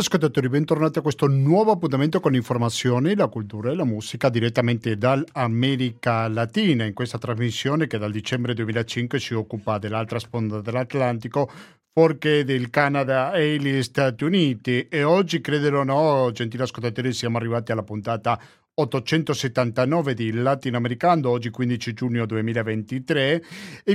ascoltatori, bentornati a questo nuovo appuntamento con informazioni, la cultura e la musica direttamente dall'America Latina. In questa trasmissione che dal dicembre 2005 si occupa dell'altra sponda dell'Atlantico forché del Canada e gli Stati Uniti. E oggi, credere o no, gentili ascoltatori, siamo arrivati alla puntata 879 di Latinoamericano, oggi 15 giugno 2023, e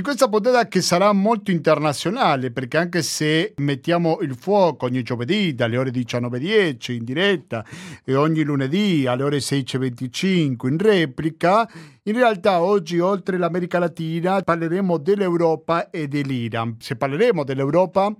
questa puntata che sarà molto internazionale, perché anche se mettiamo il fuoco ogni giovedì dalle ore 19.10 in diretta e ogni lunedì alle ore 16.25 in replica, in realtà oggi oltre l'America Latina parleremo dell'Europa e dell'Iran. Se parleremo dell'Europa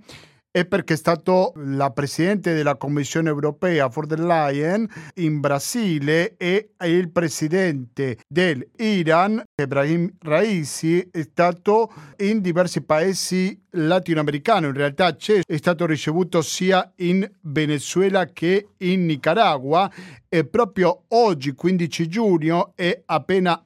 è perché è stato la Presidente della Commissione europea von der Leyen in Brasile e il Presidente dell'Iran, Ebrahim Raisi, è stato in diversi paesi latinoamericani. In realtà è stato ricevuto sia in Venezuela che in Nicaragua e proprio oggi, 15 giugno, è appena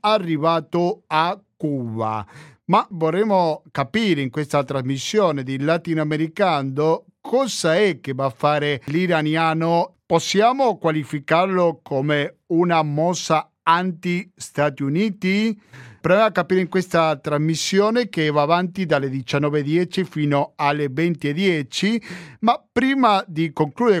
arrivato a Cuba ma vorremmo capire in questa trasmissione di Latinoamericano cosa è che va a fare l'iraniano. Possiamo qualificarlo come una mossa anti-Stati Uniti? Proviamo a capire in questa trasmissione che va avanti dalle 19.10 fino alle 20.10, ma prima di concludere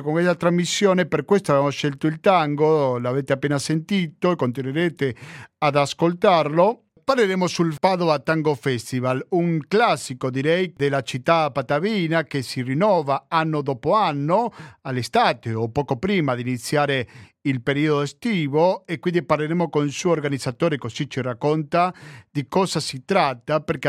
con questa trasmissione, per questo abbiamo scelto il tango, l'avete appena sentito e continuerete ad ascoltarlo parleremo sul Padova Tango Festival, un classico direi della città patavina che si rinnova anno dopo anno all'estate o poco prima di iniziare il periodo estivo e quindi parleremo con il suo organizzatore così ci racconta di cosa si tratta perché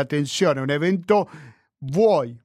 attenzione è un evento vuoi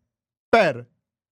per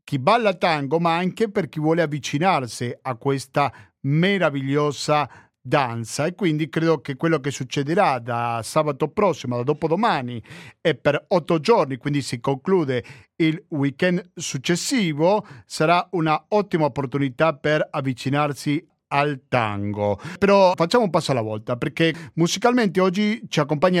chi balla tango ma anche per chi vuole avvicinarsi a questa meravigliosa danza e quindi credo che quello che succederà da sabato prossimo, da dopodomani e per otto giorni, quindi si conclude il weekend successivo, sarà una ottima opportunità per avvicinarsi al tango. Però facciamo un passo alla volta perché musicalmente oggi ci accompagna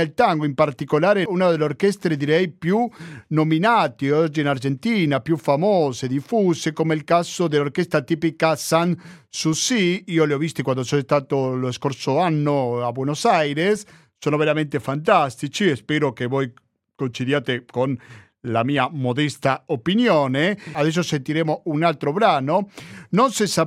il tango, in particolare una delle orchestre direi più nominate oggi in Argentina, più famose, diffuse, come il caso dell'orchestra tipica San Susi. Io li ho visti quando sono stato lo scorso anno a Buenos Aires, sono veramente fantastici e spero che voi coincidiate con la mia modesta opinione. Adesso sentiremo un altro brano. Non sa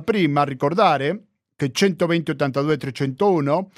prima ricordare che 120 82 301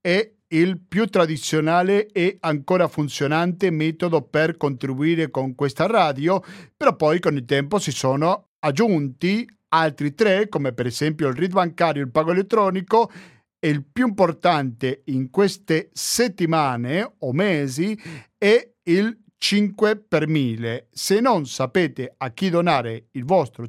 è il più tradizionale e ancora funzionante metodo per contribuire con questa radio, però poi con il tempo si sono aggiunti altri tre, come per esempio il RID bancario, il pago elettronico e il più importante in queste settimane o mesi è il 5 per 1000. Se non sapete a chi donare il vostro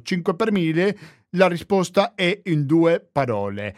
5 per 1000, la risposta è in due parole.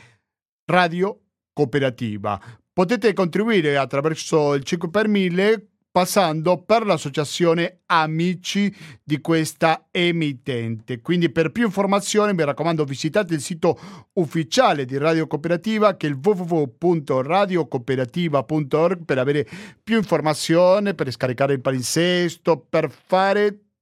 Radio cooperativa. Potete contribuire attraverso il 5 per 1000 passando per l'associazione Amici di questa emittente. Quindi per più informazioni mi raccomando visitate il sito ufficiale di Radio Cooperativa che è il www.radiocooperativa.org per avere più informazioni, per scaricare il palinsesto, per fare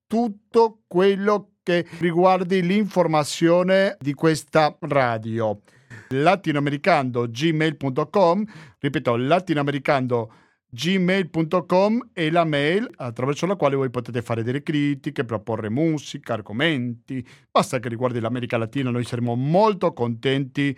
tutto quello che riguardi l'informazione di questa radio. latinoamericando gmail.com ripeto latinoamericando gmail.com è la mail attraverso la quale voi potete fare delle critiche, proporre musica, argomenti, basta che riguardi l'America Latina, noi saremo molto contenti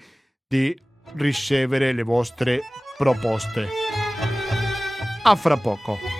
di ricevere le vostre proposte. A fra poco.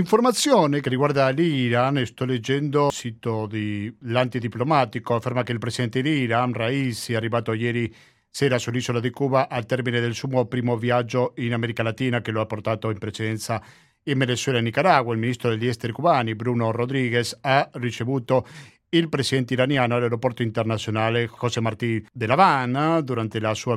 L'informazione che riguarda l'Iran, sto leggendo il sito dell'antidiplomatico, afferma che il presidente dell'Iran, Raisi, è arrivato ieri sera sull'isola di Cuba al termine del suo primo viaggio in America Latina che lo ha portato in precedenza in Venezuela e Nicaragua. Il ministro degli esteri cubani, Bruno Rodriguez, ha ricevuto il presidente iraniano all'aeroporto internazionale José Martí de La Habana. Durante la sua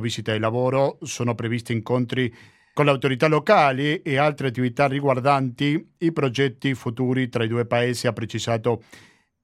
visita di lavoro sono previsti incontri con le autorità locali e altre attività riguardanti i progetti futuri tra i due paesi, ha precisato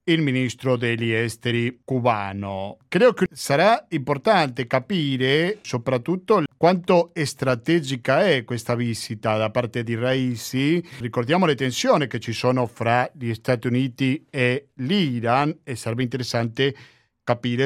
il ministro degli esteri cubano. Credo che sarà importante capire soprattutto quanto strategica è questa visita da parte di Raisi. Ricordiamo le tensioni che ci sono fra gli Stati Uniti e l'Iran e sarebbe interessante capire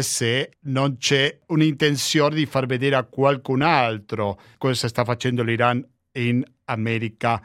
se non c'è un'intenzione di far vedere a qualcun altro cosa sta facendo l'Iran in America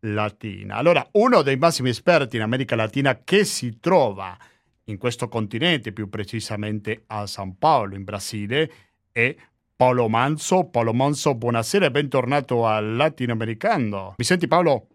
Latina. Allora, uno dei massimi esperti in America Latina che si trova in questo continente, più precisamente a San Paolo, in Brasile, è Paolo Manso. Paolo Manso, buonasera e bentornato al Latinoamericano. Mi senti Paolo?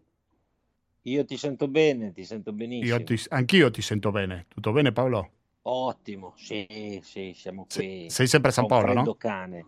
Io ti sento bene, ti sento benissimo. Ti, anch'io ti sento bene. Tutto bene Paolo? Ottimo, sì, sì, siamo qui. sei sempre a San Paolo, no? cane.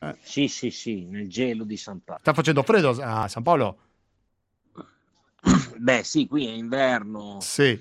Eh. Sì, sì, sì, nel gelo di San Paolo. Sta facendo freddo a San Paolo? Beh, sì, qui è inverno. Sì.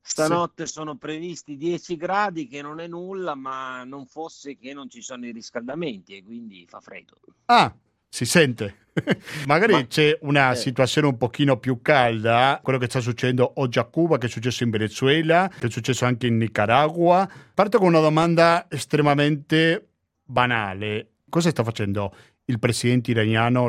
Stanotte sì. sono previsti 10 gradi, che non è nulla, ma non fosse che non ci sono i riscaldamenti e quindi fa freddo. Ah, si sente. Magari ma, c'è una eh. situazione un pochino più calda, quello che sta succedendo oggi a Cuba, che è successo in Venezuela, che è successo anche in Nicaragua. Parto con una domanda estremamente banale. Cosa sta facendo il presidente iraniano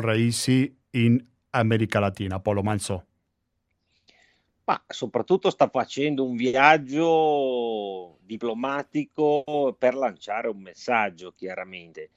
Raisi in America Latina, Polo Manso? Ma soprattutto sta facendo un viaggio diplomatico per lanciare un messaggio, chiaramente,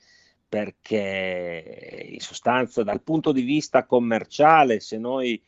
perché in sostanza dal punto di vista commerciale, se noi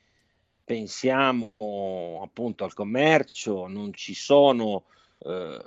pensiamo appunto al commercio, non ci sono, eh,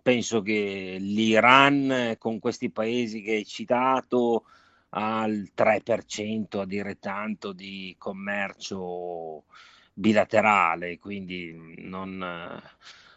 penso che l'Iran con questi paesi che hai citato, al 3% a dire tanto di commercio bilaterale, quindi non,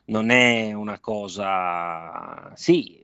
non è una cosa, sì,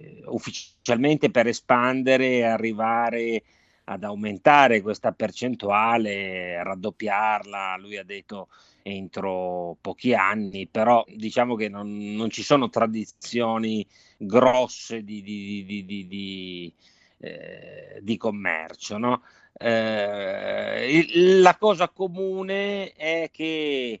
ufficialmente per espandere e arrivare ad aumentare questa percentuale, raddoppiarla, lui ha detto entro pochi anni, però diciamo che non, non ci sono tradizioni grosse di, di, di, di eh, commercio. No? Eh, la cosa comune è che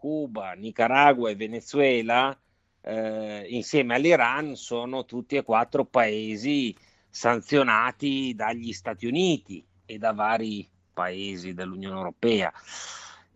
Cuba, Nicaragua e Venezuela, eh, insieme all'Iran, sono tutti e quattro paesi sanzionati dagli Stati Uniti e da vari paesi dell'Unione Europea.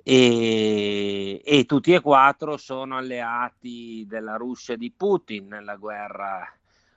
E, e, tutti e quattro sono alleati della Russia di Putin nella guerra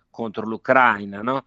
contro l'Ucraina. No?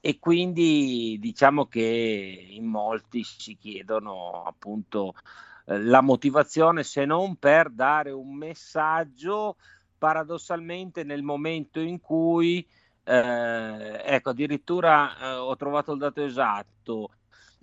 e quindi diciamo che in molti si chiedono appunto la motivazione se non per dare un messaggio paradossalmente nel momento in cui eh, ecco addirittura eh, ho trovato il dato esatto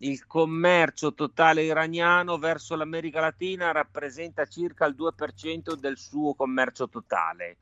il commercio totale iraniano verso l'America Latina rappresenta circa il 2% del suo commercio totale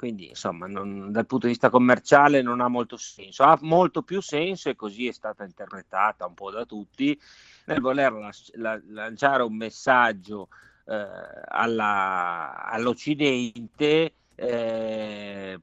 quindi, insomma, non, dal punto di vista commerciale non ha molto senso. Ha molto più senso, e così è stata interpretata un po' da tutti, nel voler la, la, lanciare un messaggio eh, alla, all'Occidente. Eh,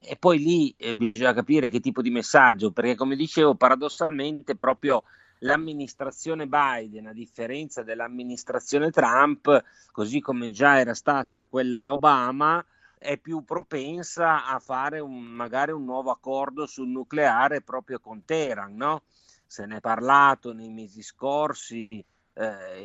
e poi lì eh, bisogna capire che tipo di messaggio, perché come dicevo, paradossalmente proprio l'amministrazione Biden, a differenza dell'amministrazione Trump, così come già era stato quella Obama è più propensa a fare un, magari un nuovo accordo sul nucleare proprio con Teheran, no? Se ne è parlato nei mesi scorsi eh,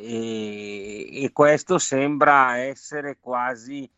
e, e, questo sembra essere quasi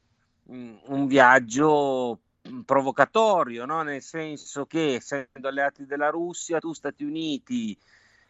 mh, mm, un viaggio mm, provocatorio, no? nel senso che essendo alleati della Russia, tu Stati Uniti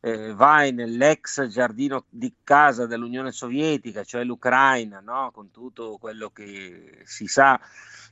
eh, vai nell'ex giardino di casa dell'Unione Sovietica, cioè l'Ucraina, no? con tutto quello che si sa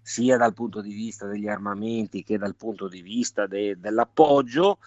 sia dal punto di vista degli armamenti che dal punto di vista de- dell'appoggio,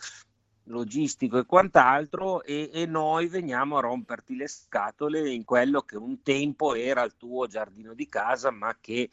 logistico e quant'altro e, e, noi veniamo a romperti le scatole in quello che un tempo era il tuo giardino di casa ma che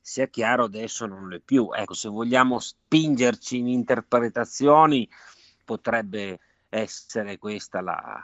sia chiaro adesso non lo è più. Ecco, se vogliamo spingerci in interpretazioni potrebbe essere questa la,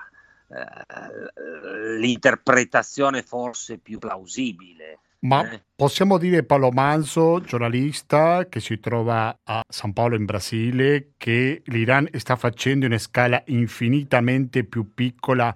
eh, l'interpretazione forse più plausibile. Ma eh? possiamo dire Paolo Manzo, giornalista che si trova a San Paolo in Brasile, che l'Iran sta facendo in scala infinitamente più piccola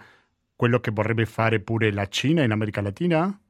quello che vorrebbe fare pure la Cina in America Latina?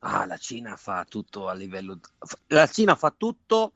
Ah, la Cina fa tutto a livello... La Cina fa tutto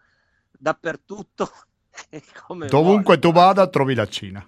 dappertutto. Dovunque vuole. tu vada trovi la Cina.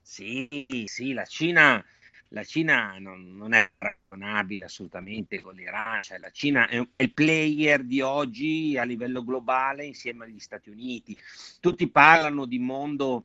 Sì, sì, la Cina la Cina non, non è paragonabile assolutamente con l'Iran, cioè la Cina è, il player di oggi a livello globale insieme agli Stati Uniti. Tutti parlano di mondo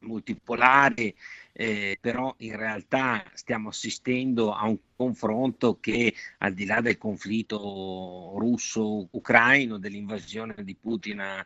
multipolare, eh, però in realtà stiamo assistendo a un confronto che al di là del conflitto russo-ucraino, dell'invasione di Putin a,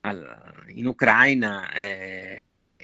a, in Ucraina, eh,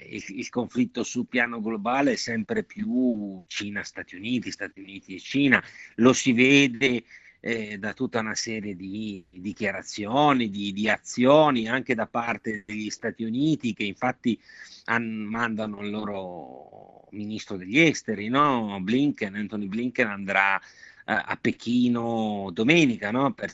il, il, conflitto sul piano globale è sempre più Cina-Stati Uniti, Stati Uniti e Cina, lo si vede eh, da tutta una serie di, di dichiarazioni, di, di, azioni anche da parte degli Stati Uniti che infatti han, mandano il loro ministro degli esteri, no? Blinken, Anthony Blinken andrà eh, a Pechino domenica no? per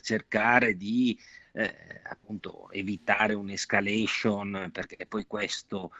cercare di eh, appunto evitare un'escalation perché poi questo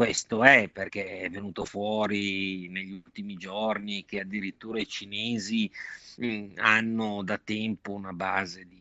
questo è perché è venuto fuori negli ultimi giorni che addirittura i cinesi mh, mm, hanno da tempo una base di,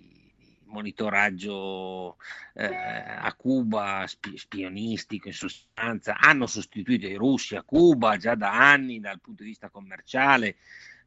monitoraggio eh, a Cuba spi- spionistico in sostanza, hanno sostituito i russi a Cuba già da anni dal punto di vista commerciale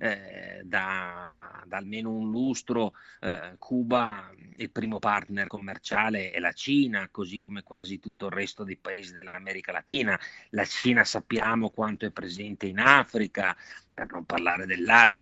eh, da, da, almeno un lustro eh, Cuba il primo partner commerciale è la Cina, così come quasi tutto il resto dei paesi dell'America Latina. La Cina sappiamo quanto è presente in Africa, per non parlare dell'Asia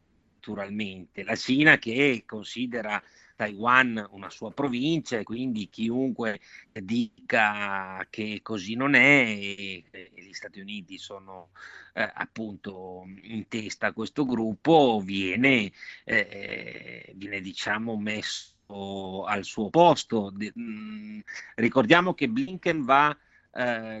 naturalmente. La Cina che considera Taiwan una sua provincia e quindi chiunque dica che così non è e, e gli Stati Uniti sono eh, appunto in testa a questo gruppo viene, eh, viene diciamo messo al suo posto. Mh, mm, ricordiamo che Blinken va eh,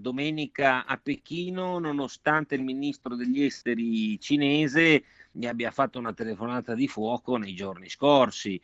domenica a Pechino nonostante il ministro degli esteri cinese gli abbia fatto una telefonata di fuoco nei giorni scorsi eh,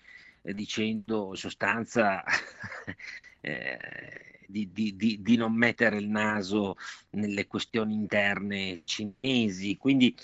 dicendo in sostanza eh, di, di, di, di, non mettere il naso nelle questioni interne cinesi. Quindi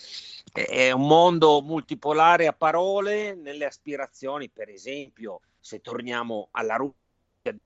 è un mondo multipolare a parole, nelle aspirazioni, per esempio, se torniamo alla Russia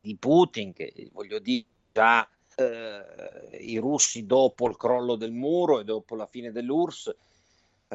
di Putin, che voglio dire già eh, i russi dopo il crollo del muro e dopo la fine dell'URSS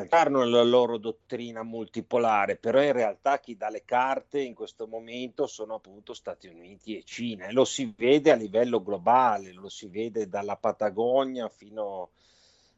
hanno la loro dottrina multipolare, però in realtà chi dà le carte in questo momento sono appunto Stati Uniti e Cina e lo si vede a livello globale, lo si vede dalla Patagonia fino a,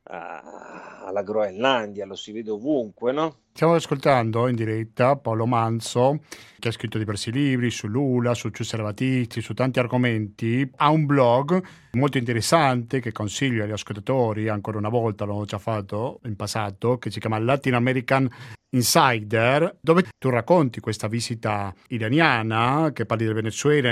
alla Groenlandia, lo si vede ovunque, no? Stiamo ascoltando in diretta Paolo Manzo, che ha scritto diversi libri su Lula, su Giuseppe Battisti, su tanti argomenti. Ha un blog molto interessante che consiglio agli ascoltatori, ancora una volta l'ho già fatto in passato, che si chiama Latin American Insider, dove tu racconti questa visita iraniana, che parli del Venezuela,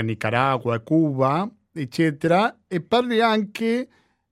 Nicaragua, Cuba, eccetera, e parli anche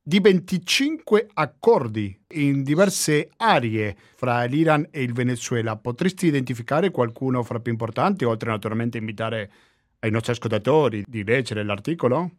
di 25 accordi in diverse aree fra l'Iran e il Venezuela. Potresti identificare qualcuno fra più importanti, oltre naturalmente invitare ai nostri ascoltatori di leggere l'articolo?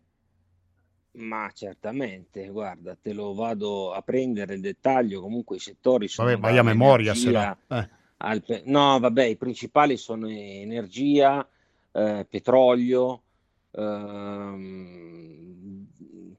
Ma certamente, guarda, te lo vado a prendere il dettaglio, comunque i settori sono... Vabbè, vai a memoria se no. Eh. Pe- no, vabbè, i principali sono energia, eh, petrolio, ehm,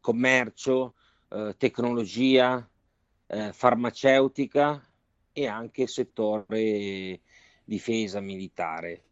commercio, eh, tecnologia, eh, farmaceutica e anche settore difesa militare.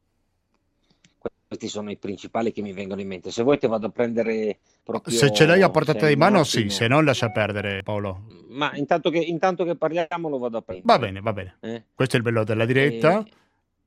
Questi sono i principali che mi vengono in mente. Se vuoi te vado a prendere proprio... Se ce l'hai a portata di mano, sì, se non lascia perdere Paolo. Ma intanto che, intanto che parliamo lo vado a prendere. Va bene, va bene. Eh? Questo è il bello della diretta. E...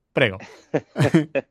Prego. eh,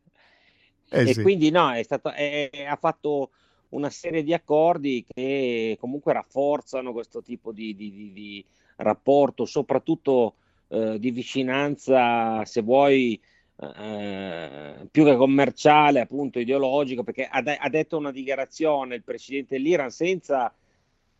e sì. quindi no, è stato, è, è, ha fatto una serie di accordi che comunque rafforzano questo tipo di, di, di, di rapporto, soprattutto eh, di vicinanza, se vuoi, eh, più che commerciale, appunto ideologico, perché ha, de- ha, detto una dichiarazione il presidente dell'Iran senza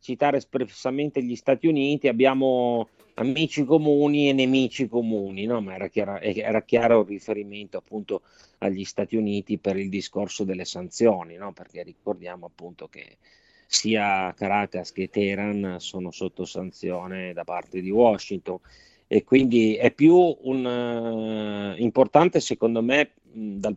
citare espressamente gli Stati Uniti, abbiamo amici comuni e nemici comuni, no? ma era, chiaro, era chiaro il riferimento appunto agli Stati Uniti per il discorso delle sanzioni, no? perché ricordiamo appunto che sia Caracas che Teheran sono sotto sanzione da parte di Washington e quindi è più un, uh, importante secondo me mh, dal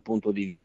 punto di,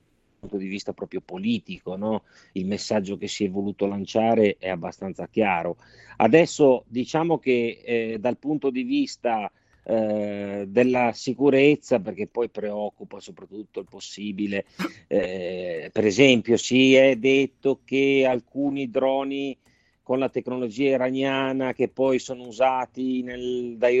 punto di, vista proprio politico, no? il messaggio che si è voluto lanciare è abbastanza chiaro. Adesso diciamo che eh, dal punto di vista eh, della sicurezza, perché poi preoccupa soprattutto il possibile, eh, per esempio si è detto che alcuni droni con la tecnologia iraniana che poi sono usati nel, dai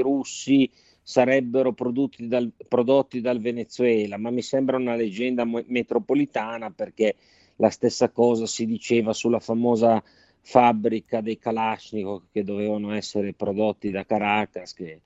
russi sarebbero prodotti dal, prodotti dal, Venezuela, ma mi sembra una leggenda metropolitana perché la stessa cosa si diceva sulla famosa fabbrica dei Kalashnikov che dovevano essere prodotti da Caracas, che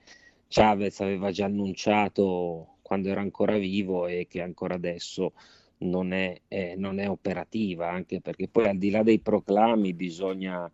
Chavez aveva già annunciato quando era ancora vivo e che ancora adesso non è, eh, non è operativa, anche perché poi al di là dei proclami bisogna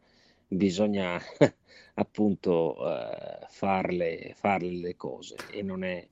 bisogna appunto uh, farle, farle le cose e non è,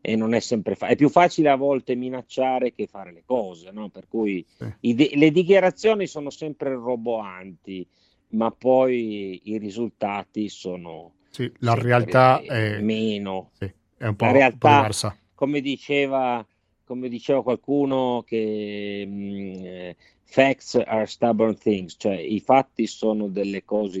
e non è sempre facile. È più facile a volte minacciare che fare le cose, no? per cui de- le dichiarazioni sono sempre roboanti, ma poi i risultati sono... Sì, la realtà è meno. Sì, è un po', la realtà, un po diversa. Come diceva, come diceva qualcuno che mh, mm, eh, Facts are stubborn things, cioè i fatti sono delle cose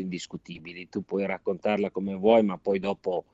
indiscutibili, tu puoi raccontarla come vuoi, ma poi dopo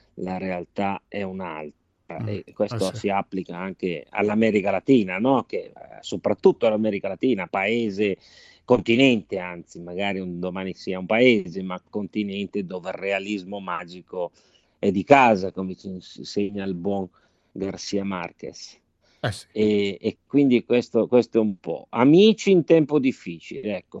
la realtà è un'altra. Mm. E questo ah, sì. si applica anche all'America Latina, no? che, eh, soprattutto all'America Latina, paese, continente, anzi, magari un domani sia un paese, ma continente dove il realismo magico è di casa, come ci insegna il buon Garcia Marquez. Eh e, e, quindi questo, questo, è un po'. Amici in tempo difficile, ecco,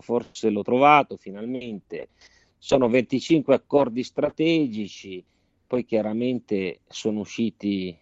forse l'ho trovato finalmente. Sono 25 accordi strategici, poi chiaramente sono usciti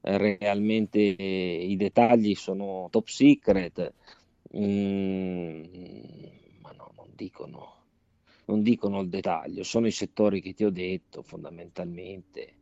eh, realmente eh, i dettagli sono top secret, mm, ma no, non dicono, non dicono il dettaglio, sono i settori che ti ho detto fondamentalmente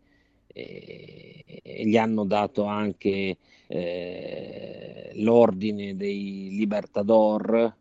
e gli hanno dato anche eh, l'ordine dei Libertador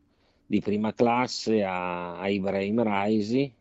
di prima classe a, a Ibrahim Raisi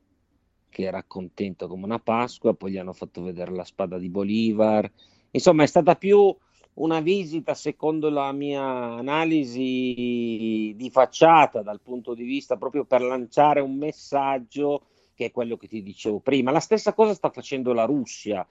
che era contento come una Pasqua, poi gli hanno fatto vedere la spada di Bolivar. Insomma, è stata più una visita, secondo la mia analisi, di facciata dal punto di vista proprio per lanciare un messaggio che è quello che ti dicevo prima. La stessa cosa sta facendo la Russia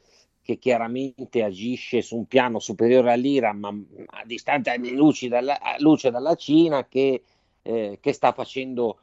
che chiaramente agisce su un piano superiore all'Iran, ma a distanza anni luce dalla, luce dalla Cina, che, eh, che, sta facendo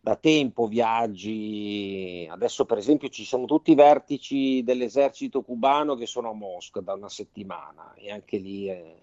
da tempo viaggi. Adesso, per esempio, ci sono tutti i vertici dell'esercito cubano che sono a Mosca da una settimana e anche lì eh,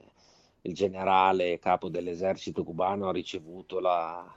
il generale capo dell'esercito cubano ha ricevuto la,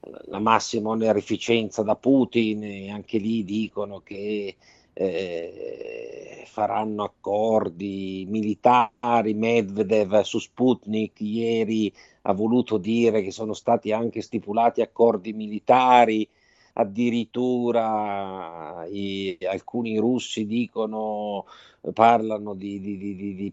la massima onorificenza da Putin e anche lì dicono che eh, faranno accordi militari. Medvedev su Sputnik ieri ha voluto dire che sono stati anche stipulati accordi militari. Addirittura i, alcuni russi dicono, parlano di, di, di, di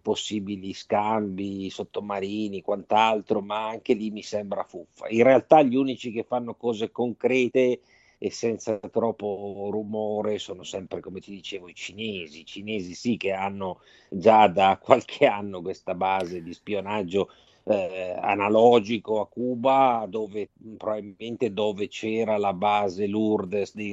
possibili scambi sottomarini, quant'altro, ma anche lì mi sembra fuffa. In realtà gli unici che fanno cose concrete e senza troppo rumore sono sempre, come ti dicevo, i cinesi. I cinesi sì che hanno già da qualche anno questa base di spionaggio eh, analogico a Cuba, dove probabilmente dove c'era la base Lourdes dei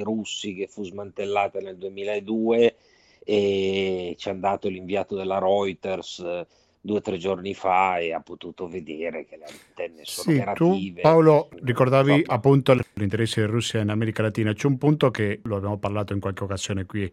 russi che fu smantellata nel 2002 e ci è andato l'inviato della Reuters. Eh, due o tre giorni fa e ha potuto vedere che le antenne sono sì, operative. Tu, Paolo, ricordavi so, appunto l'interesse di Russia in America Latina. C'è un punto che lo abbiamo parlato in qualche occasione qui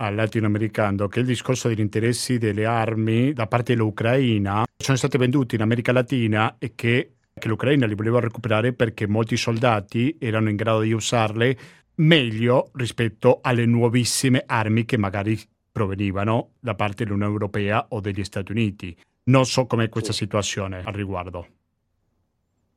al latinoamericano, che è il discorso degli interessi delle armi da parte dell'Ucraina sono state vendute in America Latina e che che l'Ucraina li voleva recuperare perché molti soldati erano in grado di usarle meglio rispetto alle nuovissime armi che magari provenivano da parte dell'Unione Europea o degli Stati Uniti. Non so com'è questa situazione al riguardo.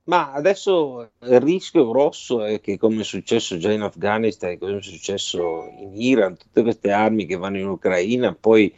Ma adesso il rischio grosso è che, come è successo già in Afghanistan, come è successo in Iran, tutte queste armi che vanno in Ucraina poi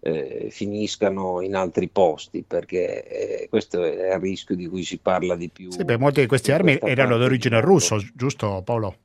eh, finiscano in altri posti, perché eh, questo è il rischio di cui si parla di più. Sì, beh, molte di queste armi erano d'origine russo, giusto Paolo?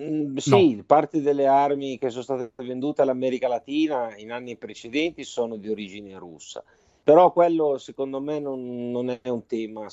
Mm, sì, no. parte delle armi che sono state vendute all'America Latina in anni precedenti sono di origine russa. Però quello secondo me non, non è un tema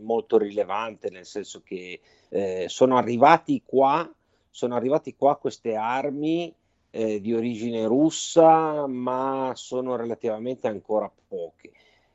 molto rilevante, nel senso che eh, sono arrivati qua, sono arrivati qua queste armi eh, di origine russa, ma sono relativamente ancora poche.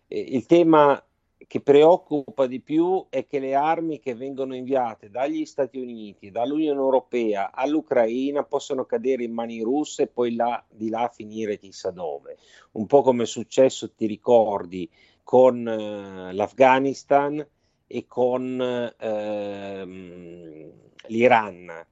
Eh, il tema che preoccupa di più è che le armi che vengono inviate dagli Stati Uniti, dall'Unione Europea all'Ucraina possono cadere in mani russe e poi là, di là finire chissà dove. Un po' come è successo, ti ricordi, con eh, l'Afghanistan e con eh, l'Iran.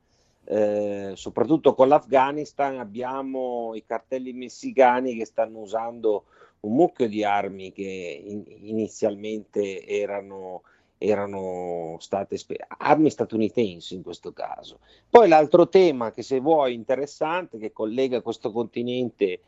Eh, soprattutto con l'Afghanistan abbiamo i cartelli messicani che stanno usando un mucchio di armi che in, inizialmente erano, erano state armi statunitensi in questo caso. Poi l'altro tema che se vuoi interessante, che collega questo continente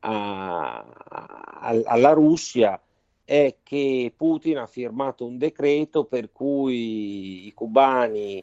a, a, alla Russia, è che Putin ha firmato un decreto per cui i cubani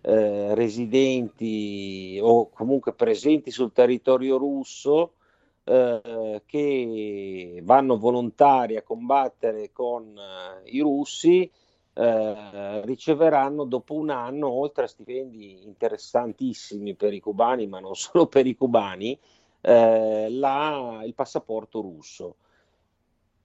eh, residenti o comunque presenti sul territorio russo eh, che vanno volontari a combattere con eh, i russi eh, riceveranno dopo un anno, oltre a stipendi interessantissimi per i cubani, ma non solo per i cubani, eh, la, il passaporto russo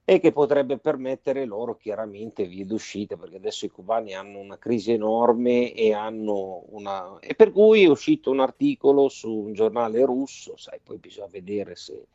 e che potrebbe permettere loro chiaramente vie d'uscita perché adesso i cubani hanno una crisi enorme e hanno una e per cui è uscito un articolo su un giornale russo, sai, poi bisogna vedere se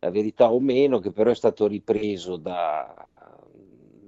la verità o meno, che però è stato ripreso da,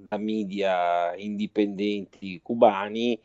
da media indipendenti cubani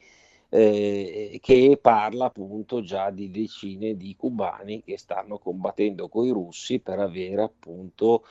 eh, che parla appunto già di decine di cubani che stanno combattendo con i russi per avere appunto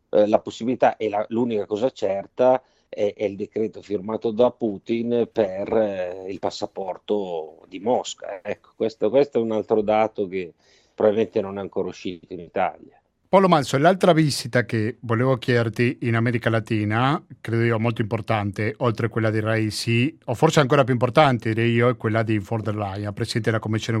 eh, la possibilità e la, l'unica cosa certa è, è, il decreto firmato da Putin per eh, il passaporto di Mosca. Ecco, questo, questo è un altro dato che probabilmente non è ancora uscito in Italia. Paolo Manso, l'altra visita che volevo chiederti in America Latina, credo io molto importante, oltre a quella di Raisi, o forse ancora più importante direi io, è quella di von der Leyen, Presidente della Commissione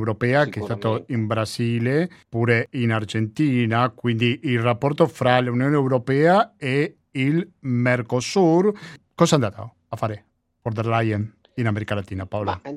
Europea, che è stato in Brasile, pure in Argentina, quindi il rapporto fra l'Unione Europea e il Mercosur. Cosa è andato a fare von der Leyen in America Latina, Paolo? Ma,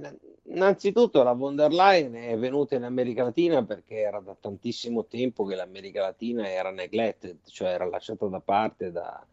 Innanzitutto la von der Leyen è venuta in America Latina perché era da tantissimo tempo che l'America Latina era neglected, cioè era lasciata da parte da,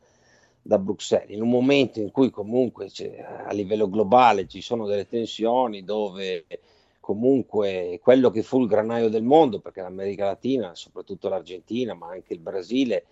da Bruxelles. In un momento in cui comunque a livello globale ci sono delle tensioni dove comunque quello che fu il granaio del mondo, perché l'America Latina, soprattutto l'Argentina, ma anche il Brasile,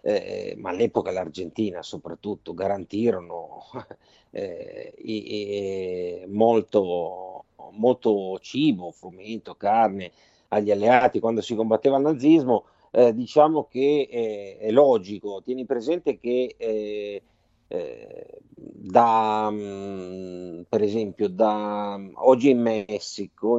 eh, ma all'epoca l'Argentina soprattutto, garantirono eh, e, molto, molto cibo, frumento, carne agli alleati quando si combatteva il nazismo, eh, diciamo che eh, è logico. Tieni presente che eh, eh, da, mh, mm, per esempio, da, oggi in Messico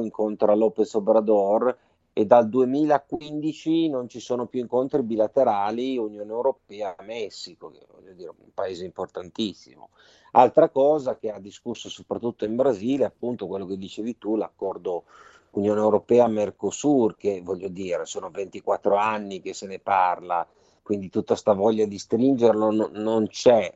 incontra Lopez Obrador e dal 2015 non ci sono più incontri bilaterali Unione Europea-Messico, che è dire, un paese importantissimo. Altra cosa che ha discusso soprattutto in Brasile, appunto quello che dicevi tu, l'accordo Unione Europea-Mercosur, che voglio dire, sono 24 anni che se ne parla, quindi tutta questa voglia di stringerlo no, non c'è.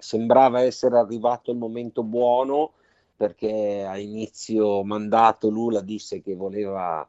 Sembrava essere arrivato il momento buono perché a inizio mandato Lula disse che voleva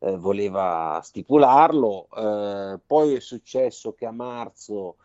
eh, voleva stipularlo. Eh, poi è successo che a marzo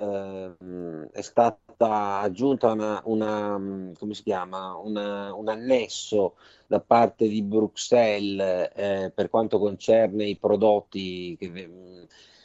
eh, è stata aggiunta una, una, come si chiama? Una, un annesso da parte di Bruxelles eh, per quanto concerne i prodotti che,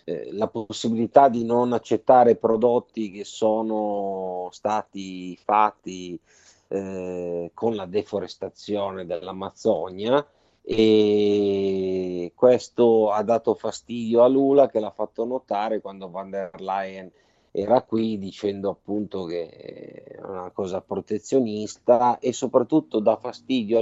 eh, la possibilità di non accettare prodotti che sono stati fatti eh, con la deforestazione dell'Amazzonia e questo ha dato fastidio a Lula che l'ha fatto notare quando van der Leyen era qui dicendo appunto che è una cosa protezionista e soprattutto dà fastidio a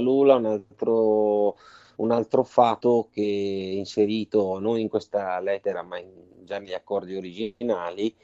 Lula un altro, un altro fatto che è inserito non in questa lettera ma in, già negli accordi originali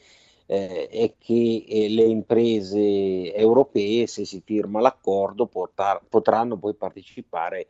eh, è che eh, le imprese europee se si firma l'accordo portar, potranno poi partecipare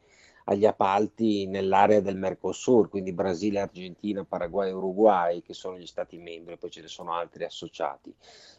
agli appalti nell'area del Mercosur, quindi Brasile, Argentina, Paraguay Uruguay, che sono gli stati membri, poi ce ne sono altri associati.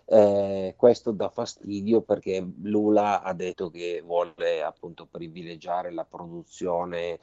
Eh, questo dà fastidio perché Lula ha detto che vuole appunto privilegiare la produzione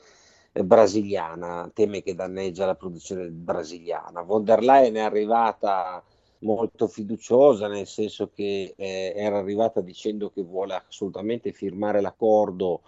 brasiliana, teme che danneggia la produzione brasiliana. Von der Leyen è arrivata molto fiduciosa, nel senso che eh, era arrivata dicendo che vuole assolutamente firmare l'accordo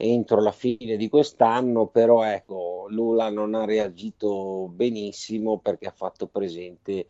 entro la fine di quest'anno, però ecco, Lula non ha reagito benissimo perché ha fatto presente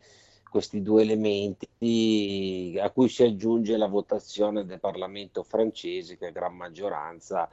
questi due elementi a cui si aggiunge la votazione del Parlamento francese che a gran maggioranza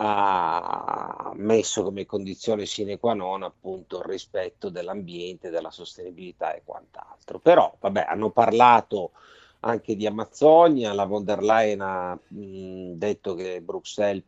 ha messo come condizione sine qua non appunto il rispetto dell'ambiente, della sostenibilità e quant'altro. Però vabbè, hanno parlato anche di Amazzonia, la von der Leyen ha mh, detto che Bruxelles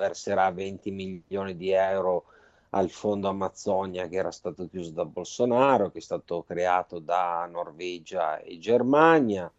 verserà 20 milioni di euro al fondo Amazzonia che era stato chiuso da Bolsonaro, che è stato creato da Norvegia e Germania.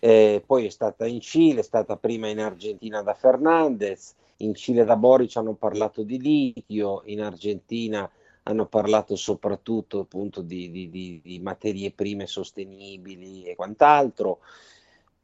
Eh, poi è stata in Cile, è stata prima in Argentina da Fernandez, in Cile da Boric hanno parlato di litio, in Argentina hanno parlato soprattutto appunto di, di, di, di materie prime sostenibili e quant'altro.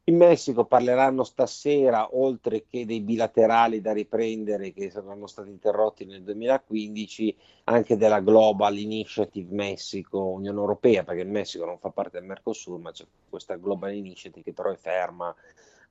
In Messico parleranno stasera, oltre che dei bilaterali da riprendere che saranno stati interrotti nel 2015, anche della Global Initiative Messico-Unione Europea, perché il Messico non fa parte del Mercosur, ma c'è questa Global Initiative che però è ferma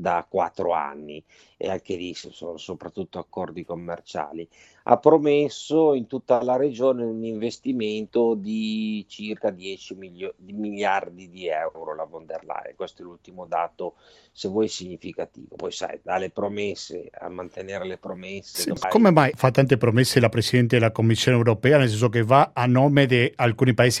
da quattro anni e anche lì sono soprattutto accordi commerciali. Ha promesso in tutta la regione un investimento di circa 10 milio- di miliardi di euro la von der Leyen, questo è l'ultimo dato se vuoi significativo. Poi sai, dalle promesse a mantenere le promesse. Sì, come mai fa tante promesse la Presidente della Commissione europea, nel senso che va a nome di alcuni paesi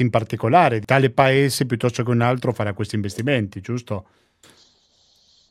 in particolare, tale paese piuttosto che un altro farà questi investimenti, giusto?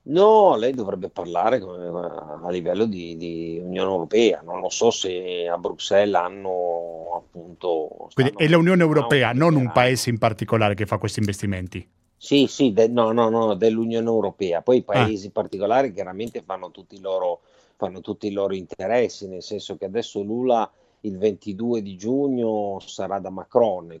No, lei dovrebbe parlare a livello di, di, Unione Europea, non lo so se a Bruxelles hanno appunto... Quindi è l'Unione Europea, non un paese in particolare che fa questi investimenti? Sì, sì, de, no, no, no, dell'Unione Europea. Poi i ah. paesi ah. particolari chiaramente fanno tutti, i loro, fanno tutti i loro interessi, nel senso che adesso Lula il 22 di giugno sarà da Macron e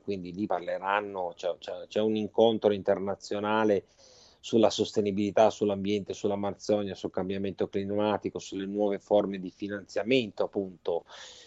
quindi lì parleranno, c'è, c'è, c'è un incontro internazionale sulla sostenibilità, sull'ambiente, sulla Marzonia, sul cambiamento climatico, sulle nuove forme di finanziamento appunto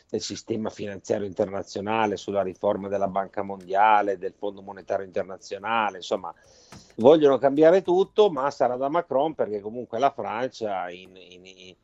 del sistema finanziario internazionale, sulla riforma della Banca Mondiale, del Fondo Monetario Internazionale, insomma vogliono cambiare tutto, ma sarà da Macron perché comunque la Francia in, in, in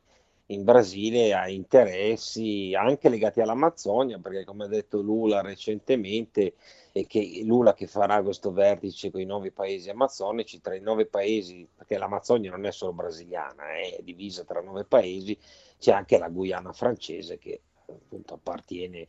Brasile ha interessi anche legati all'Amazzonia, perché come ha detto Lula recentemente, e che Lula che farà questo vertice con i nuovi paesi amazzonici, tra i nove paesi, perché l'Amazzonia non è solo brasiliana, è divisa tra nove paesi, c'è anche la Guyana francese che appunto appartiene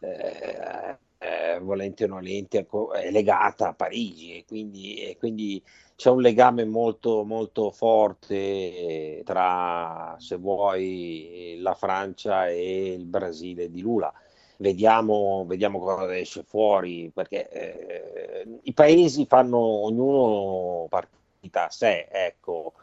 eh, eh, volente o nolente è legata a Parigi e quindi, e quindi c'è un legame molto, molto forte tra, se vuoi, la Francia e il Brasile di Lula. Vediamo, vediamo cosa esce fuori, perché eh, i paesi fanno ognuno partita a sé, ecco.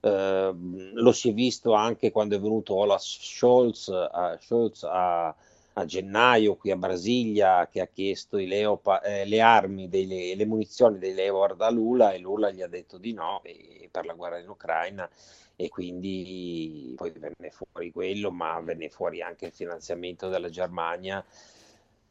Eh, lo si è visto anche quando è venuto Olaf Scholz, uh, Scholz a, a, gennaio qui a Brasilia che ha chiesto Leopa, eh, le armi, delle, le munizioni dei Leopard a Lula e Lula gli ha detto di no e, per la guerra in Ucraina e quindi poi venne fuori quello, ma venne fuori anche il finanziamento della Germania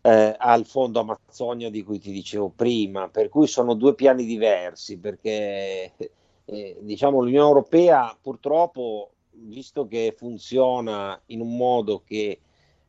eh, al fondo Amazzonia di cui ti dicevo prima, per cui sono due piani diversi perché eh, diciamo l'Unione Europea purtroppo, visto che funziona in un modo che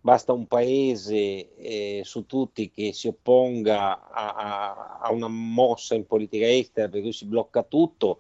basta un paese eh, su tutti che si opponga a, a, a, una mossa in politica estera per cui si blocca tutto,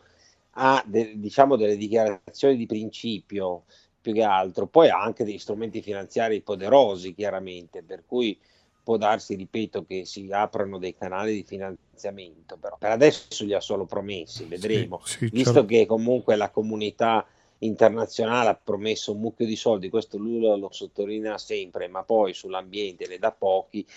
ha de, diciamo delle dichiarazioni di principio più che altro, poi ha anche degli strumenti finanziari poderosi chiaramente, per cui può darsi, ripeto, che si aprano dei canali di finanziamento, però per adesso li ha solo promessi, vedremo, sì, sì, visto certo. che comunque la comunità internazionale ha promesso un mucchio di soldi, questo lui lo sottolinea sempre, ma poi sull'ambiente ne dà pochi.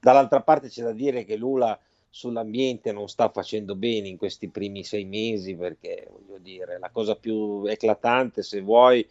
Dall'altra parte c'è da dire che Lula sull'ambiente non sta facendo bene in questi primi sei mesi perché voglio dire la cosa più eclatante se vuoi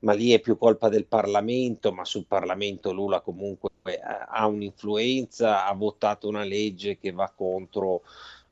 ma lì è più colpa del Parlamento ma sul Parlamento Lula comunque ha un'influenza ha votato una legge che va contro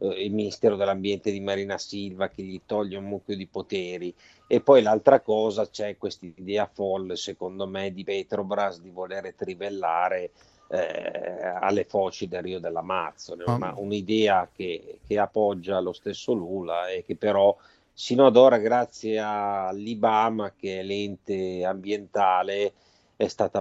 eh, il Ministero dell'Ambiente di Marina Silva che gli toglie un mucchio di poteri. E poi l'altra cosa c'è questa idea folle secondo me di Petrobras di voler trivellare eh, alle foci del Rio dell'Amazzone, oh. una, un'idea che, che, appoggia lo stesso Lula e che però sino ad ora grazie all'IBAMA che è l'ente ambientale è stata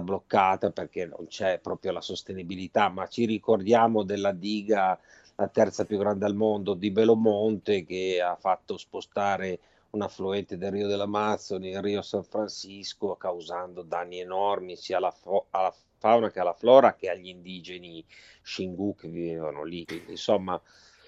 bloccata perché non c'è proprio la sostenibilità, ma ci ricordiamo della diga, la terza più grande al mondo, di Belomonte che ha fatto spostare un affluente del Rio dell'Amazzoni, il Rio San Francisco, causando danni enormi sia alla, fo- alla fauna che alla flora che agli indigeni Shingu che vivevano lì. Insomma,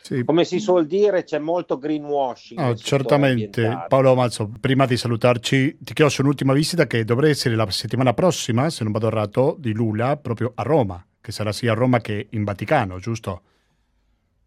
sì. Come si suol dire, c'è molto greenwashing. Oh, certamente. Paolo Mazzo, prima di salutarci, ti chiedo un'ultima visita che dovrebbe essere la settimana prossima, se non vado errato, di Lula proprio a Roma, che sarà sia a Roma che in Vaticano, giusto?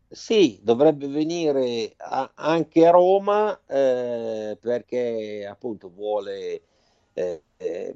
Sì, dovrebbe venire a, anche a Roma eh, perché appunto vuole... Eh, eh,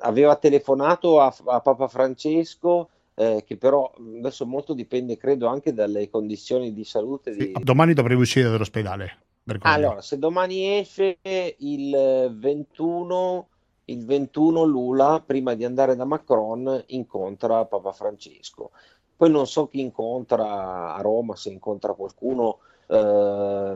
aveva telefonato a, a Papa Francesco eh, che però adesso molto dipende, credo, anche dalle condizioni di salute. Sì, di... Domani dovrei uscire dall'ospedale. Allora, se domani esce il 21, il 21 Lula, prima di andare da Macron, incontra Papa Francesco. Poi non so chi incontra a Roma, se incontra qualcuno, eh,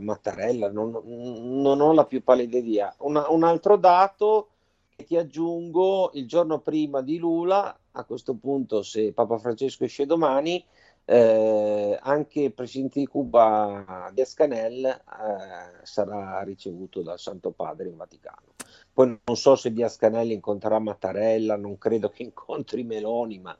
Mattarella, non, non, ho la più pallida idea. Una, un altro dato che ti aggiungo, il giorno prima di Lula a questo punto, se Papa Francesco esce domani, eh, anche il presidente di Cuba Diaz Canel eh, sarà ricevuto dal Santo Padre in Vaticano. Poi non so se Diaz Canel incontrerà Mattarella, non credo che incontri Meloni, ma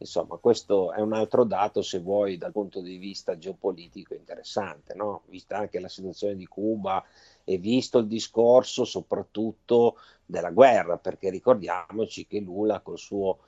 insomma questo è un altro dato, se vuoi, dal punto di vista geopolitico interessante, no? vista anche la situazione di Cuba e visto il discorso soprattutto della guerra, perché ricordiamoci che Lula col suo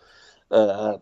eh,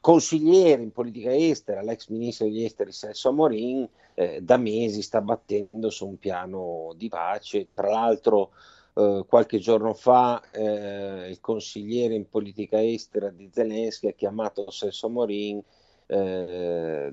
consigliere in politica estera, l'ex ministro degli esteri Celso Amorin, eh, da mesi sta battendo su un piano di pace. Tra l'altro, eh, qualche giorno fa eh, il consigliere in politica estera di Zelensky ha chiamato Celso Amorin eh,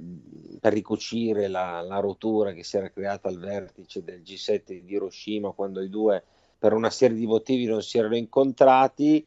per ricucire la, la rottura che si era creata al vertice del G7 di Hiroshima quando i due per una serie di motivi non si erano incontrati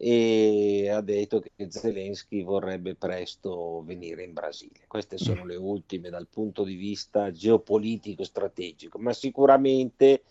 e ha detto che Zelensky vorrebbe presto venire in Brasile. Queste sono le ultime dal punto di vista geopolitico strategico, ma sicuramente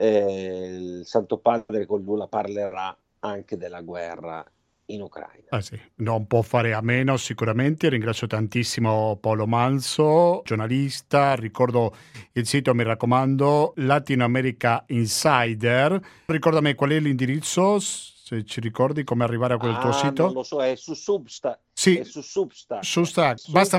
eh, il Santo Padre con Lula parlerà anche della guerra in Ucraina. Ah, sì. Non può fare a meno sicuramente. Ringrazio tantissimo Paolo Manso, giornalista. Ricordo il sito, mi raccomando, Latin America Insider. Ricordami qual è l'indirizzo se ci ricordi come arrivare a quel ah, tuo sito? Non lo so, è su Substack. Sì, su Substack. Substack. Basta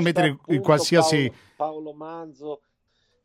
mettere in qualsiasi... Paolo, Paolo Manzo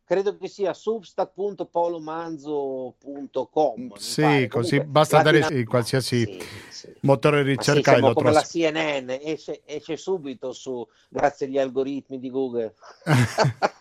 credo che sia substack.paolomanzo.com. Sì, pare. così Comunque, basta andare in qualsiasi sì, sì. motore di ricerca sì, e lo come tros- la CNN, esce, esce, subito su, grazie agli algoritmi di Google.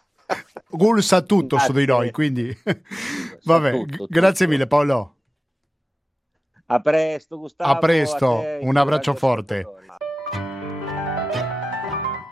Google sa tutto su di noi, quindi vabbè, tutto, grazie tutto. mille Paolo. A presto, Gustavo. A presto, a te, un abbraccio forte.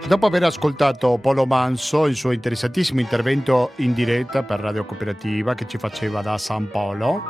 Dopo aver ascoltato Polo Manso, il suo interessantissimo intervento in diretta per Radio Cooperativa che ci faceva da San Polo,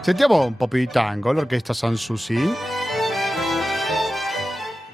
sentiamo un po' più di tango, l'orchestra Sanssouci,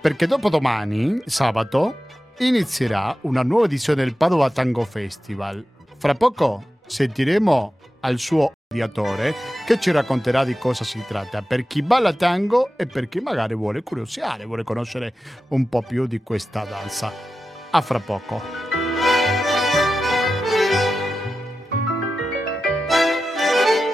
perché dopo domani, sabato, inizierà una nuova edizione del Padova Tango Festival. Fra poco sentiremo al suo mediatore che ci racconterà di cosa si tratta per chi balla tango e per chi magari vuole curiosare, vuole conoscere un po' più di questa danza. A fra poco.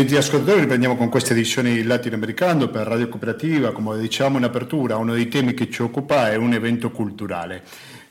Gentili ascoltatori, riprendiamo con questa edizione latinoamericano per Radio Cooperativa, come diciamo in apertura, uno dei temi che ci occupa è un evento culturale.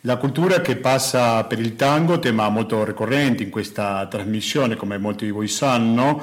La cultura che passa per il tango, tema molto ricorrente in questa trasmissione, come molti di voi sanno,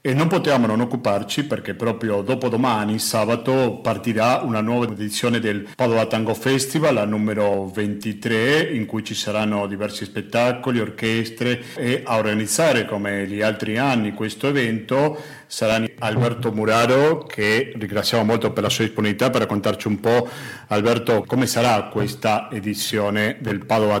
e non potevamo non occuparci perché proprio dopodomani, sabato, partirà una nuova edizione del Padova Tango Festival, la numero 23, in cui ci saranno diversi spettacoli, orchestre e a organizzare come gli altri anni questo evento saranno Alberto Muraro che ringraziamo molto per la sua disponibilità per raccontarci un po' Alberto come sarà questa edizione del Padova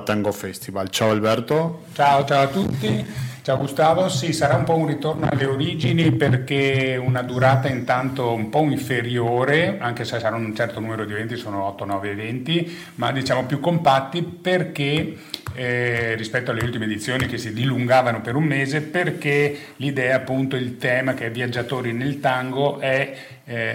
Tango Festival. Ciao Alberto. Ciao, ciao a tutti. Ciao Gustavo, sì, sarà un po' un ritorno alle origini perché una durata intanto un po' inferiore, anche se saranno un certo numero di eventi, sono 8-9 eventi, ma diciamo più compatti perché eh, rispetto alle ultime edizioni che si dilungavano per un mese, perché l'idea appunto, il tema che è viaggiatori nel tango è eh,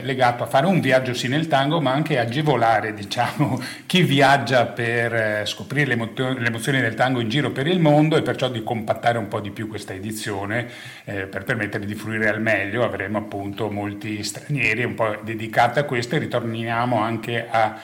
legato a fare un viaggio sì nel tango, ma anche agevolare diciamo, chi viaggia per eh, scoprire le, emozio- le, emozioni del tango in giro per il mondo e perciò di compattare un po' di più questa edizione eh, per permettere di fruire al meglio. Avremo appunto molti stranieri un po' dedicati a questo e ritorniamo anche a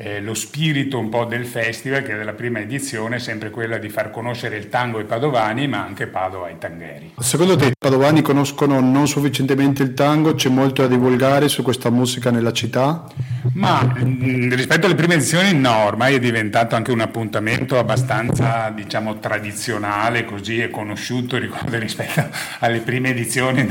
eh, lo spirito un po' del festival, che è della prima edizione, è sempre quella di far conoscere il tango ai padovani, ma anche Padova ai tangheri. Secondo te i padovani conoscono non sufficientemente il tango? C'è molto da divulgare su questa musica nella città? Ma mm, rispetto alle prime edizioni no, ormai è diventato anche un appuntamento abbastanza diciamo tradizionale, così è conosciuto ricordo, rispetto alle prime edizioni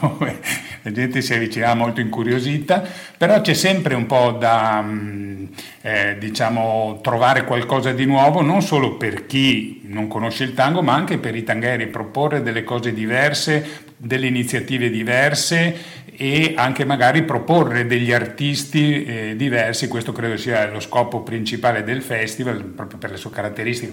dove la gente si avvicinava molto incuriosita, però c'è sempre un po' da... Mm, eh, diciamo, trovare qualcosa di nuovo, non solo per chi non conosce il tango, ma anche per i tangheri, proporre delle cose diverse, delle iniziative diverse e anche magari proporre degli artisti eh, diversi, questo credo sia lo scopo principale del festival, proprio per le sue caratteristiche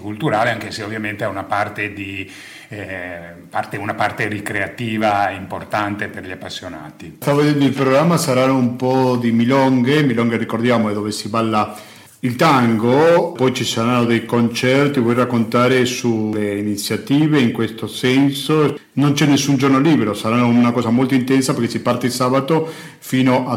culturali, anche se ovviamente ha una parte, di, eh, parte, una parte ricreativa importante per gli appassionati. Stavo vedendo il programma, saranno un po' di milonghe, milonghe ricordiamo è dove si balla il tango, poi ci saranno dei concerti, vuoi raccontare sulle iniziative in questo senso? Non c'è nessun giorno libero, sarà una cosa molto intensa perché si parte il sabato fino a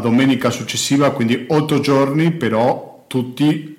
domenica successiva, quindi otto giorni, però tutti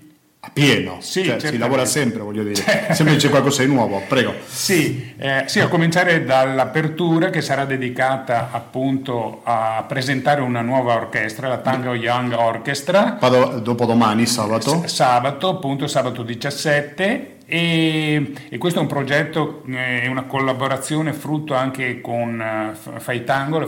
a pieno, sì, cioè, si lavora sempre, voglio dire, sempre c'è qualcosa di nuovo, prego. Sì, eh, sì, a cominciare dall'apertura che sarà dedicata appunto a presentare una nuova orchestra, la Tango Young Orchestra. Vado dopo domani, sabato. S- sabato, appunto, sabato 17 e, e, questo è un progetto, è eh, una collaborazione frutto anche con uh, Fai Tango, la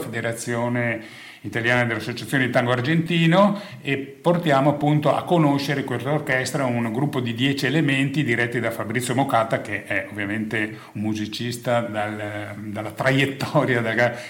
federazione italiana dell'Associazione di Tango Argentino e portiamo appunto a conoscere questa orchestra un gruppo di dieci elementi diretti da Fabrizio Mocata che è ovviamente un musicista dal, dalla traiettoria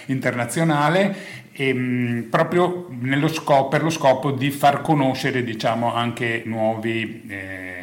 internazionale e, mh, proprio scopo, per lo scopo di far conoscere diciamo anche nuovi eh,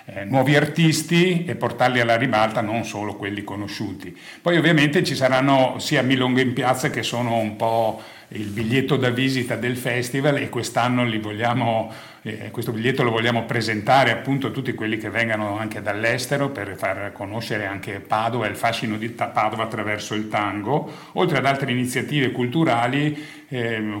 eh, nuovi artisti e portarli alla ribalta, non solo quelli conosciuti. Poi ovviamente ci saranno sia Milonga in piazza che sono un po' il biglietto da visita del festival e quest'anno li vogliamo eh, questo biglietto lo vogliamo presentare appunto a tutti quelli che vengano anche dall'estero per far conoscere anche Padova e il fascino di Padova attraverso il tango, oltre ad altre iniziative culturali eh,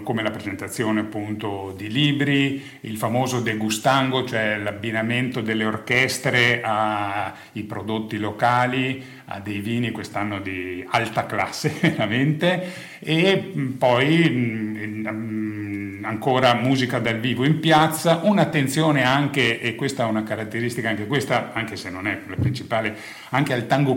come la presentazione appunto di libri, il famoso degustango, cioè l'abbinamento delle orchestre ai prodotti locali, a dei vini quest'anno di alta classe veramente e poi mh, mh, ancora musica dal vivo in piazza. Un'attenzione anche, e questa è una caratteristica anche questa, anche se non è la principale, anche al tango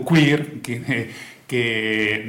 queer, che, che,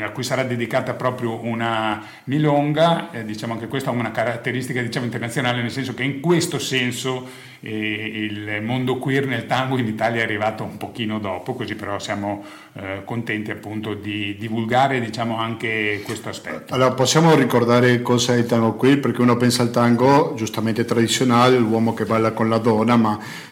a cui sarà dedicata proprio una milonga, eh, diciamo che questa è una caratteristica diciamo, internazionale, nel senso che in questo senso eh, il mondo queer nel tango in Italia è arrivato un pochino dopo, così però siamo eh, contenti appunto di divulgare diciamo, anche questo aspetto. Allora possiamo ricordare cosa è il tango queer, perché uno pensa al tango giustamente tradizionale, l'uomo che balla con la donna, ma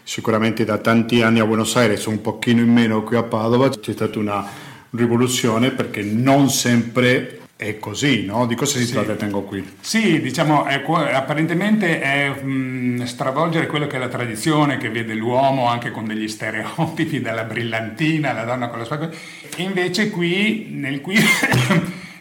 sicuramente da tanti anni a Buenos Aires, un pochino in meno qui a Padova, c'è stata una rivoluzione perché non sempre è così, no? Di cosa si sì. tratta Tengo qui? Sì, diciamo, è, apparentemente è mh, stravolgere quello che è la tradizione che vede l'uomo anche con degli stereotipi, dalla brillantina, la donna con la. E invece qui, nel qui...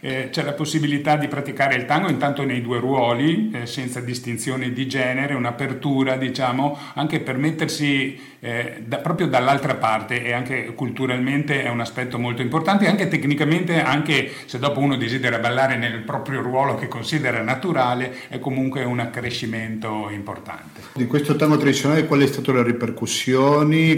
eh, c'è la possibilità di praticare il tango intanto nei due ruoli, eh, senza distinzione di genere, un'apertura, diciamo, anche per mettersi eh, da, proprio dall'altra parte e anche culturalmente è un aspetto molto importante, anche tecnicamente, anche se dopo uno desidera ballare nel proprio ruolo che considera naturale, è comunque un accrescimento importante. Di questo tango tradizionale quali sono state le ripercussioni?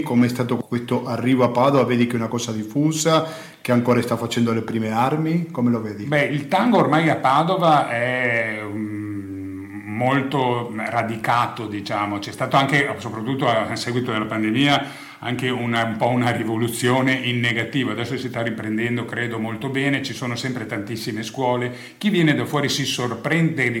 Come è stato questo arrivo a Padova? Vedi che è una cosa diffusa? Che ancora sta facendo le prime armi? Come lo vedi? Beh, il tango ormai a Padova è um, molto radicato, diciamo. C'è stato anche, soprattutto a seguito della pandemia, anche una, un po' una rivoluzione in negativo. Adesso si sta riprendendo, credo, molto bene, ci sono sempre tantissime scuole. Chi viene da fuori si sorprende di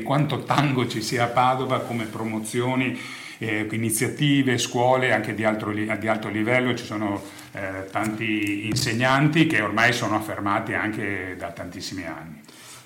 quanto tango ci sia a Padova come promozioni eh, iniziative, scuole anche di alto, di alto livello, ci sono eh, tanti insegnanti che ormai sono affermati anche da tantissimi anni.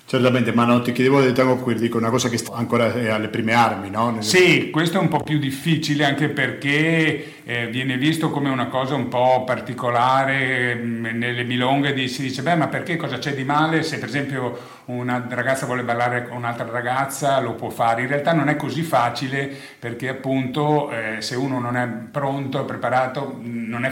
Certamente, ma non ti chiedevo del tango queer, dico una cosa che ancora alle prime armi, no? Sì, questo è un po' più difficile anche perché eh, viene visto come una cosa un po' particolare mm, nelle milonghe, di, si dice, beh, ma perché cosa c'è di male se per esempio una ragazza vuole ballare con un'altra ragazza, lo può fare. In realtà non è così facile perché appunto eh, se uno non è pronto, preparato, non è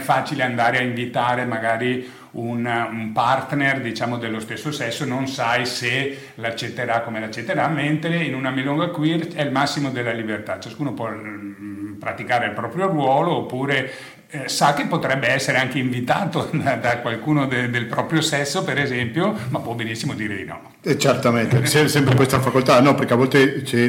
facile andare a invitare magari un, un, partner diciamo dello stesso sesso, non sai se l'accetterà come l'accetterà, mentre in una milonga queer è il massimo della libertà, ciascuno può mm, praticare il proprio ruolo oppure eh, sa che potrebbe essere anche invitato da, da qualcuno de, del proprio sesso, per esempio, ma può benissimo dire di no. Eh, certamente, sempre questa facoltà, no, perché a volte c'è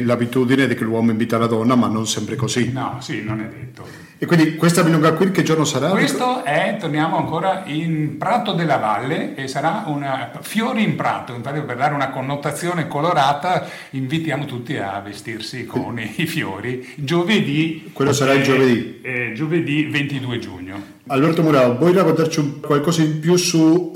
l'abitudine di che l'uomo invita la donna, ma non sempre così. No, sì, non è detto. E quindi questa milonga qui che giorno sarà? Questo è, torniamo ancora in Prato della Valle e sarà una fiori in prato, infatti per dare una connotazione colorata invitiamo tutti a vestirsi con i fiori. Giovedì. Quello sarà il giovedì. Eh, giovedì 22 giugno. Alberto Murao, vuoi raccontarci qualcosa in più su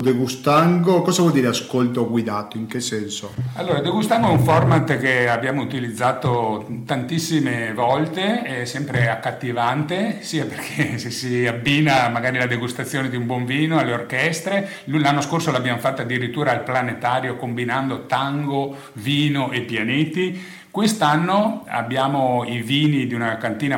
Degustango? Cosa vuol dire ascolto guidato? In che senso? Allora, Degustango è un format che abbiamo utilizzato tantissime volte, è sempre accattivante, sia perché se si abbina magari la degustazione di un buon vino alle orchestre, l'anno scorso l'abbiamo fatta addirittura al planetario combinando tango, vino e pianeti Quest'anno abbiamo i vini di una cantina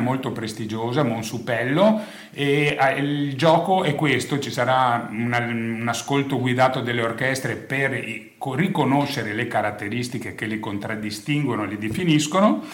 molto prestigiosa, Monsupello, e eh, il gioco è questo, ci sarà una, un ascolto guidato delle orchestre per riconoscere le caratteristiche che le contraddistinguono, le definiscono,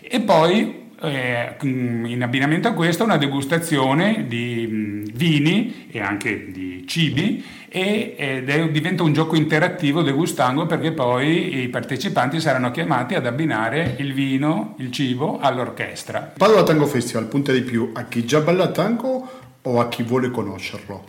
e poi eh, in abbinamento a questo una degustazione di vini e anche di cibi e, ed è, diventa un gioco interattivo degustango perché poi i partecipanti saranno chiamati ad abbinare il vino, il cibo all'orchestra. Padova Tango Festival punta di più a chi già balla tango o a chi vuole conoscerlo?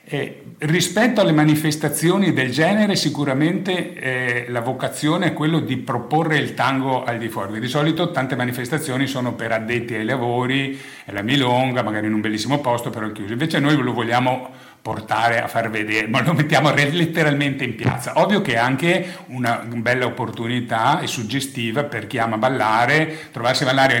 Eh, rispetto alle manifestazioni del genere sicuramente eh, la vocazione è quella di proporre il tango al di fuori. Di solito tante manifestazioni sono per addetti ai lavori, la milonga, magari in un bellissimo posto però chiuso. Invece noi lo vogliamo portare a far vedere, ma lo mettiamo letteralmente in piazza. Ovvio che è anche una bella opportunità e suggestiva per chi ama ballare, trovarsi a ballare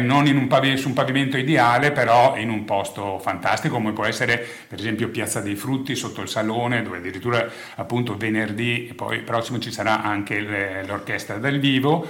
non un pav- su un pavimento ideale, però in un posto fantastico, come può essere per esempio Piazza dei Frutti sotto il salone, dove addirittura appunto venerdì, e poi prossimo ci sarà anche l'orchestra dal vivo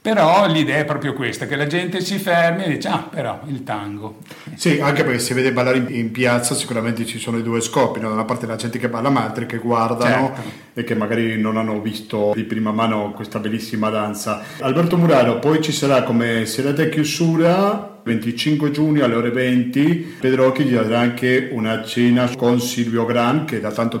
però l'idea è proprio questa, che la gente si fermi e dice, ah, però il tango. Sì, anche perché se vede ballare in, in piazza sicuramente ci sono i due scopi, no? da una parte la gente che balla, ma altri che guardano certo. e che magari non hanno visto di prima mano questa bellissima danza. Alberto Muraro, poi ci sarà come serata e chiusura 25 giugno alle ore 20 Pedrocchi gli darà anche una cena con Silvio Gran che da tanto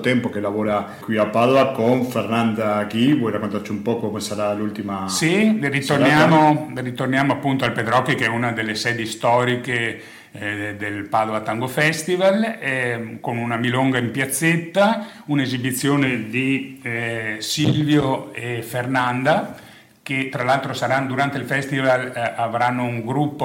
tempo che lavora qui a Padova con Fernanda Ghi. Vuoi raccontarci un po' come sarà l'ultima? Sì, ritorniamo, ritorniamo appunto al Pedrocchi che è una delle sedi storiche eh, del Padova Tango Festival eh, con una milonga in piazzetta, un'esibizione di eh, Silvio e Fernanda che tra l'altro saranno durante il festival eh, avranno un gruppo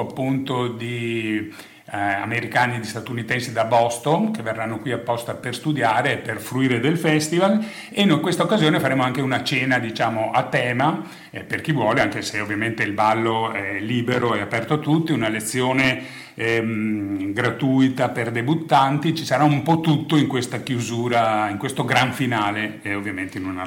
appunto di eh, americani e statunitensi da Boston che verranno qui apposta per studiare e per fruire del festival. E in questa occasione faremo anche una cena diciamo a tema eh, per chi vuole anche se ovviamente il ballo è libero e aperto a tutti una lezione ehm, gratuita per debuttanti, ci sarà un po' tutto in questa chiusura, in questo gran finale e ovviamente in una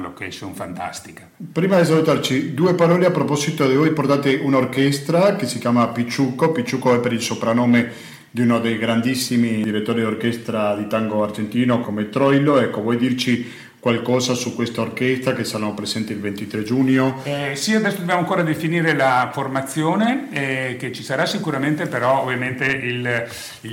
location fantastica. Prima di salutarci, due parole a proposito di voi, portate un'orchestra che si chiama Picciucco, Picciucco è per il soprannome di uno dei grandissimi direttori d'orchestra di tango argentino come Troilo, ecco vuoi dirci qualcosa su questa orchestra che saranno presenti il 23 giugno? Eh, sì, adesso dobbiamo ancora definire la formazione eh, che ci sarà sicuramente, però ovviamente il, il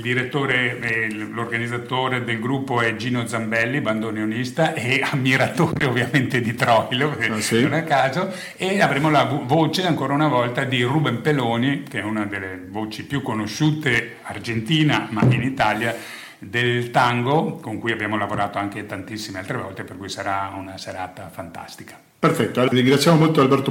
direttore, eh, l'organizzatore del gruppo è Gino Zambelli, bandoneonista e ammiratore ovviamente di Troilo, ah, sì? non a caso, e avremo la voce ancora una volta di Ruben Peloni, che è una delle voci più conosciute argentina ma in Italia del tango, con cui abbiamo lavorato anche tantissime altre volte, per cui sarà una serata fantastica. Perfetto, ringraziamo molto Alberto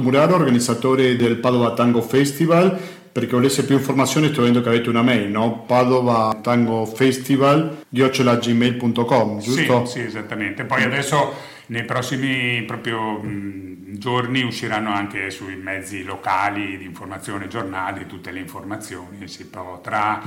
Muraro, organizzatore del Padova Tango Festival. Per chi volesse più informazioni sto vedendo che avete una mail, no? Padova Tango Festival, gmail.com, giusto? Sì, sì, esattamente. Poi adesso nei prossimi proprio, mh, giorni usciranno anche sui mezzi locali di informazione, giornali, tutte le informazioni, si potrà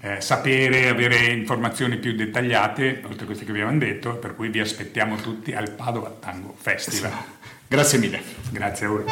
eh, sapere, avere informazioni più dettagliate, oltre a queste che abbiamo detto, per cui vi aspettiamo tutti al Padova Tango Festival. Grazie mille. Grazie a voi.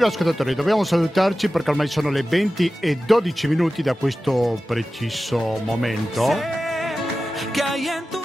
Gentili ascoltatori, dobbiamo salutarci perché ormai sono le 20 e 12 minuti da questo preciso momento.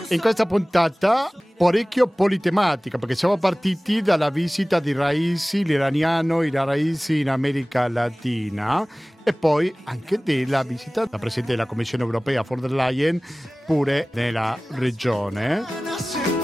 In questa puntata parecchio politematica perché siamo partiti dalla visita di Raisi, l'iraniano e la Raisi in America Latina e poi anche della visita della Presidente della Commissione Europea von der Leyen pure nella regione.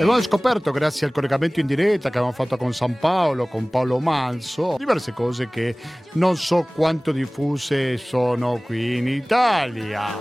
Abbiamo scoperto, grazie al collegamento in diretta che abbiamo fatto con San Paolo, con Paolo Manso, diverse cose che non so quanto diffuse sono qui in Italia.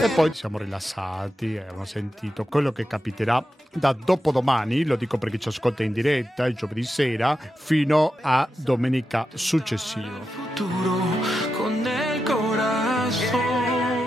E poi siamo rilassati, abbiamo sentito quello che capiterà da dopodomani, lo dico perché ci ascolta in diretta il giovedì sera, fino a domenica successiva. Futuro con il corazon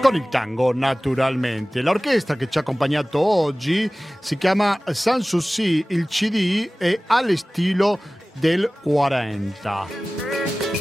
con il tango naturalmente. L'orchestra che ci ha accompagnato oggi si chiama Sanssouci, il CD è all'estilo del 40.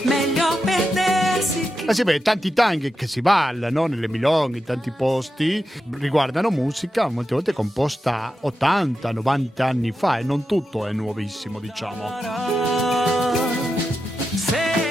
Meglio perdersi. Eh sì, beh, tanti tanghi che si ballano nelle milonghe, in tanti posti, riguardano musica molte volte composta 80-90 anni fa e non tutto è nuovissimo, diciamo.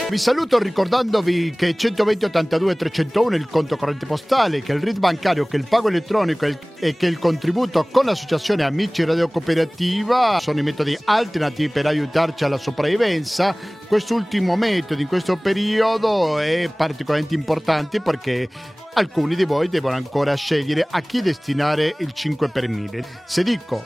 Vi saluto ricordandovi che 120 82 301 è il conto corrente postale, che il RID bancario, che il pago elettronico è il è che il contributo con l'associazione Amici Radio Cooperativa sono i metodi alternativi per aiutarci alla sopravvivenza. Quest'ultimo metodo in questo periodo è particolarmente importante perché alcuni di voi devono ancora scegliere a chi destinare il 5 per 1000. Se dico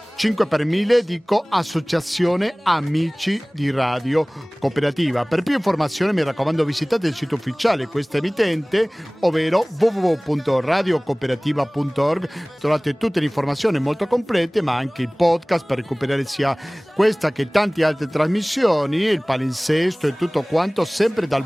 5 per 1000 dico Associazione Amici di Radio Cooperativa. Per più informazioni mi raccomando visitate il sito ufficiale di questa emittente, ovvero www.radiocooperativa.org. Trovate tutte le informazioni molto complete, ma anche il podcast per recuperare sia questa che tante altre trasmissioni, il palinsesto e tutto quanto sempre dal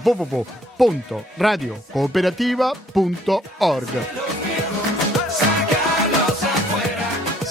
www.radiocooperativa.org.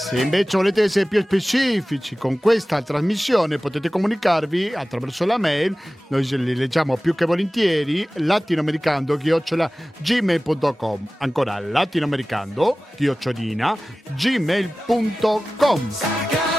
Se invece volete essere più specifici con questa trasmissione potete comunicarvi attraverso la mail, noi li leggiamo più che volentieri, latinoamericando-gmail.com Ancora latinoamericando-gmail.com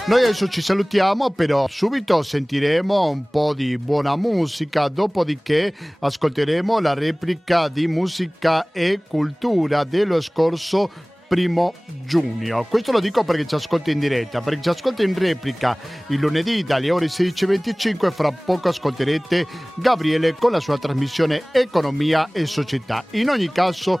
noi adesso ci salutiamo, però subito sentiremo un po' di buona musica, dopodiché ascolteremo la replica di musica e cultura dello scorso primo giugno. Questo lo dico perché ci ascolta in diretta, perché ci ascolta in replica il lunedì dalle ore 16.25 fra poco ascolterete Gabriele con la sua trasmissione Economia e Società. In ogni caso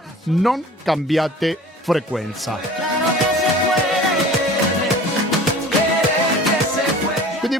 non cambiate frequenza.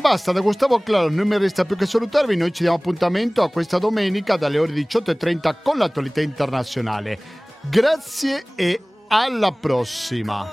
basta, da Gustavo Claro non mi resta più che salutarvi, noi ci diamo appuntamento a questa domenica dalle ore 18.30 con l'attualità internazionale. Grazie e alla prossima!